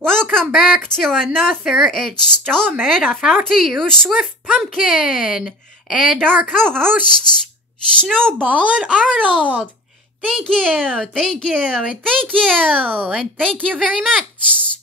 Welcome back to another installment of How to Use Swift Pumpkin and our co-hosts, Snowball and Arnold. Thank you, thank you, and thank you, and thank you very much.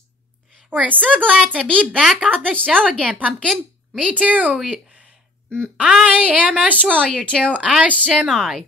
We're so glad to be back on the show again, Pumpkin. Me too. I am as well, you two, as am I.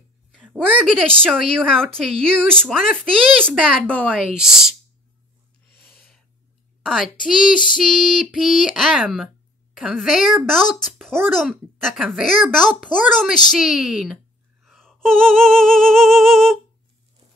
We're gonna show you how to use one of these bad boys. A TCPM. Conveyor belt portal, the conveyor belt portal machine. Oh!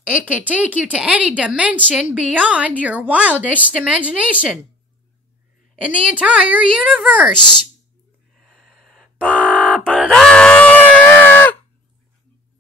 It can take you to any dimension beyond your wildest imagination. In the entire universe.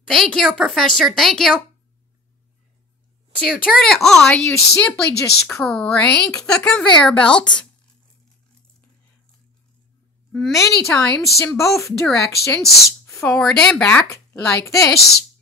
Thank you, Professor. Thank you. To turn it on, you simply just crank the conveyor belt many times in both directions, forward and back, like this.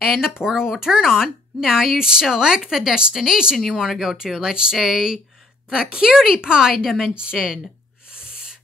And the portal will turn on. Now you select the destination you want to go to. Let's say the cutie pie dimension.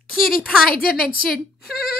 Cutie pie dimension.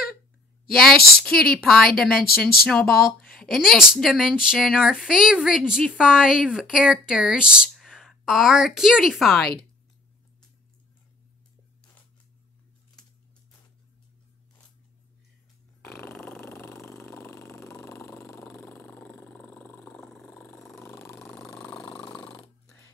Yes, cutie pie dimension, Snowball. In this dimension, our favorite G5 characters are cutified.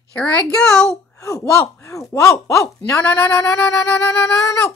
Here I go. Whoa, whoa, whoa. No, no, no, no, no, no, no, no, no, no, no,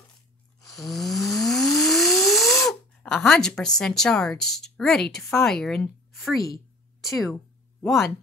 no. A hundred percent charged, ready to fire in three, two, one.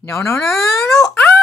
No, no, no, no, no, ah!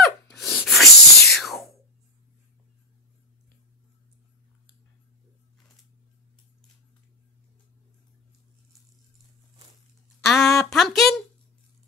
Uh, Pumpkin?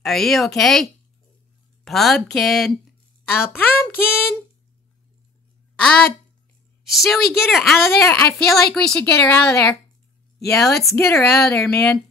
Are you okay? Pumpkin. Oh, Pumpkin. Uh, should we get her out of there? I feel like we should get her out of there. Yeah, let's get her out of there, man.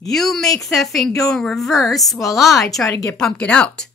You make that thing go in reverse while I try to get Pumpkin out.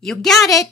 You got it.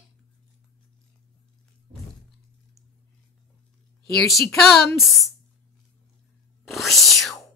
Here she comes.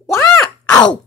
Wow!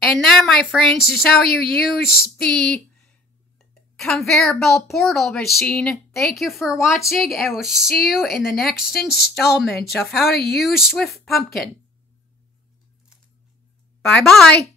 And that, my friends, is how you use the conveyor belt portal machine. Thank you for watching, and we'll see you in the next installment of how to use Swift Pumpkin. Bye bye.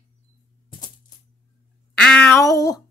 Ow.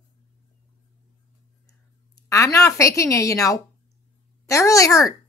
I'm not faking it, you know. That really hurt.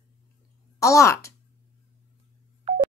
A lot.